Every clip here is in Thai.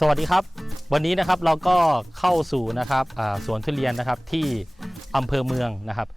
สวัสดีครับ วันนี้นะครับเราก็เข้าสู่นะครับสวนทุเรียนนะครับที่อำเภอเมืองนะครับ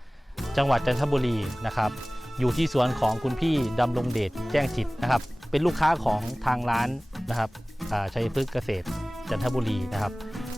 จังหวัดจันทบุรีนะครับ อยู่ที่สวนของคุณพี่ดำรงเดชแจ้งจิตนะครับ เป็นลูกค้าของทางร้านนะครับชัยพฤกษ์เกษตรจันทบุรีนะครับ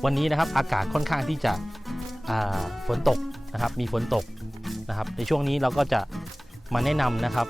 วันนี้นะครับอากาศค่อนข้างที่จะฝนตกนะครับ มีฝนตกนะครับ ในช่วงนี้เราก็จะมาแนะนำนะครับ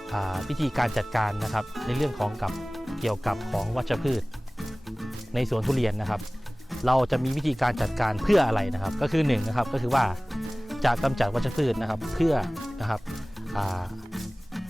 วิธีการจัดการนะครับในเรื่องของกับเกี่ยวกับของวัชพืช ในสวนทุเรียนนะครับ เราจะมีวิธีการจัดการเพื่ออะไรนะครับ ก็คือ1นงนะครับก็คือว่าจะกำจัดวัชพืชนะครับเพื่อนะครับ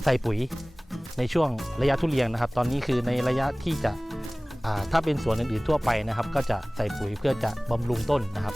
ใส่ปุ๋ยในช่วงระยะทุเรียนนะครับ ตอนนี้คือในระยะที่จะถ้าเป็นสวนอื่นๆทั่วไปนะครับ ก็จะใส่ปุ๋ยเพื่อจะบำรุงต้นนะครับ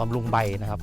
บำรุงใบนะครับ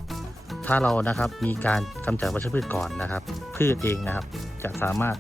ถ้าเรานะครับมีการกำจัดวัชพืชก่อนนะครับ พืชเองนะครับจะสามารถ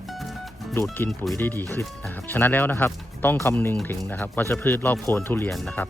ดูดกินปุ๋ยได้ดีขึ้นนะครับ ฉะนั้นแล้วนะครับ ต้องคำนึงถึงนะครับวัชพืชรอบโคนทุเรียนนะครับ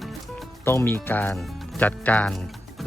ต้องมีการจัดการ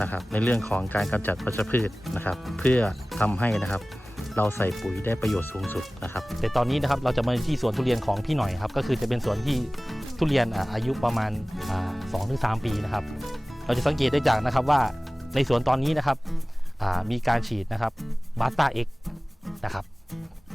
นะครับ ในเรื่องของการกำจัดวัชพืชนะครับ เพื่อทำให้นะครับ เราใส่ปุ๋ยได้ประโยชน์สูงสุดนะครับ แต่ตอนนี้นะครับเราจะมาที่สวนทุเรียนของพี่หน่อยครับ ก็คือจะเป็นสวนที่ทุเรียนอายุประมาณสองถึงสามปีนะครับ เราจะสังเกตได้จากนะครับว่าในสวนตอนนี้นะครับมีการฉีดนะครับบาตาเอ็กนะครับ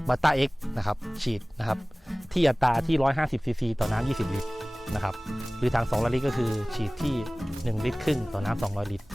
บาตาเอ็กนะครับฉีดนะครับ ที่อัตราที่ 150ซีซีต่อน้ำ20 ลิตรนะครับหรือทาง2ลิตรก็คือฉีดที่ 1 ลิตรครึ่งต่อน้ำ200 ลิตร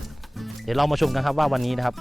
เดี๋ยวเรามาชมกันครับว่าวันนี้นะครับ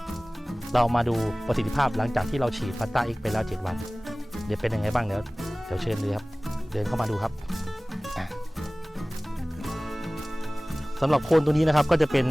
เรามาดูประสิทธิภาพหลังจากที่เราฉีดบาตาเอ็กไปแล้ว 7 วัน เดี๋ยวเป็นยังไงบ้างเดี๋ยวเดี๋ยวเชิญเลยครับ เดินเข้ามาดูครับสำหรับโคนตัวนี้นะครับก็จะเป็น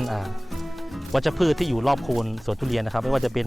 วัชพืชที่อยู่รอบโคนสวนทุเรียนนะครับ ไม่ว่าจะเป็น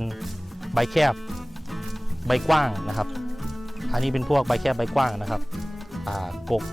ใบแคบใบกว้างนะครับ อันนี้เป็นพวกใบแคบใบกว้างนะครับกก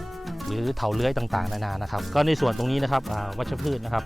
หรือเถาเลื้อยต่างๆ นานานะครับ ก็ในส่วนตรงนี้นะครับวัชพืชนะครับ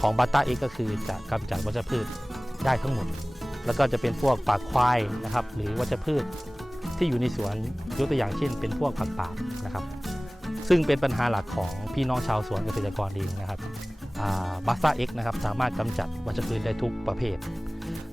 ของบัตต้าเอกก็คือจะกำจัดวัชพืชได้ทั้งหมด แล้วก็จะเป็นพวกปากควายนะครับ หรือวัชพืชที่อยู่ในสวนยกตัวอย่างเช่น เป็นพวกผักป่านะครับ ซึ่งเป็นปัญหาหลักของพี่น้องชาวสวนเกษตรกรเองนะครับบัสซ่าเอ็กนะครับสามารถกำจัดวัชพืชได้ทุกประเภท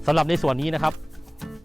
สำหรับในส่วนนี้นะครับ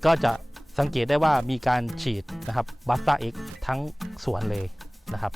ก็จะ สังเกตได้ว่ามีการฉีดนะครับบัสซ่าเอ็กทั้งสวนเลยนะครับ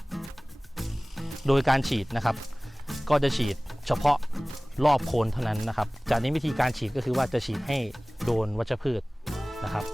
โดยการฉีดนะครับ ก็จะฉีดเฉพาะรอบโคนเท่านั้นนะครับ จากนี้วิธีการฉีดก็คือว่าจะฉีดให้โดนวัชพืชนะครับ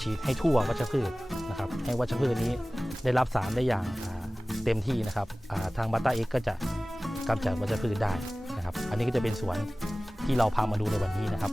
ฉีดให้ทั่ววัชพืชนะครับ ให้วัชพืชนี้ได้รับสารได้อย่างเต็มที่นะครับาทางบัตตาเอ็กก็จะกำจัดวัชพืชได้นะครับ อันนี้ก็จะเป็นสวนที่เราพามาดูในวันนี้นะครับ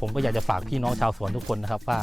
ผมก็อยากจะฝากพี่น้องชาวสวนทุกคนนะครับว่า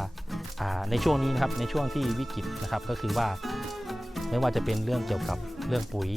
ในช่วงนี้นะครับในช่วงที่วิกฤตนะครับก็คือว่าไม่ว่าจะเป็นเรื่องเกี่ยวกับเรื่องปุ๋ย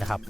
นะครับ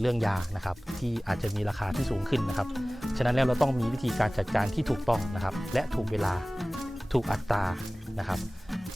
เรื่องยานะครับที่อาจจะมีราคาที่สูงขึ้นนะครับ ฉะนั้นแล้วเราต้องมีวิธีการจัดการที่ถูกต้องนะครับ และถูกเวลาถูกอัตรานะครับ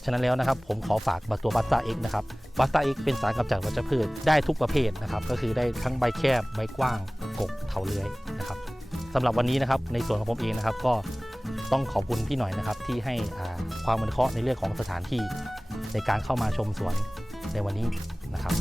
ฉะนั้นแล้วนะครับผมขอฝากบัตตัวบัตตาเอ็กนะครับบัตตาเอ็กเป็นสารกำจัดวัชพืชได้ทุกประเภทนะครับ ก็คือได้ทั้งใบแคบใบกว้างกกเถาเลื้อยนะครับสำหรับวันนี้นะครับในส่วนของผมเองนะครับ ก็ ต้องขอบคุณพี่หน่อยนะครับที่ให้ความอนุเคราะห์ในเรื่องของสถานที่ในการเข้ามาชมสวนในวันนี้นะครับ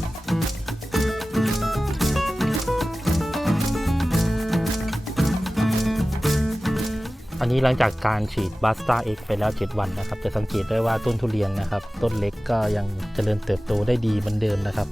อันนี้หลังจากการฉีดบัสตาเอ็กไปแล้ว 7 วันนะครับ จะสังเกตได้ว่าต้นทุเรียนนะครับ ต้นเล็กก็ยังเจริญเติบโตได้ดีเหมือนเดิมนะครับ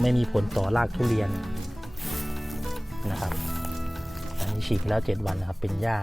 ไม่มีผลต่อรากทุเรียนนะครับ อันนี้ฉีดไปแล้ว 7 วันนะครับ เป็นหญ้า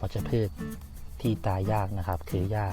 วัชพืชที่ตายยากนะครับ คือหญ้า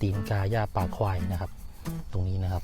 ตีนกาหญ้าปลาควายนะครับ ตรงนี้นะครับ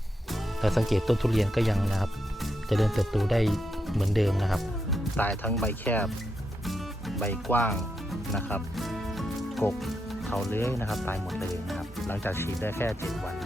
แต่สังเกตต้นทุเรียนก็ยังนะครับจเจริญเติบโตได้เหมือนเดิมนะครับ ตายทั้งใบแคบ ใบกว้างนะครับ กกเขาเลื้อยนะครับ ตายหมดเลยนะครับ หลังจากฉีดได้แค่ 7 วัน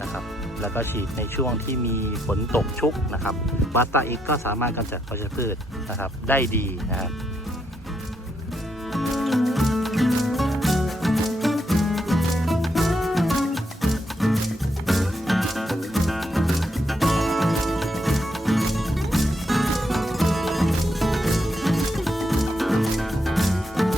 นะครับ แล้วก็ฉีดในช่วงที่มีฝนตกชุกนะครับบาตาเอกก็สามารถกำจัดวัชพืชนะครับได้ดีนะครับ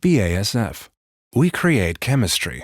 BASF. We create chemistry.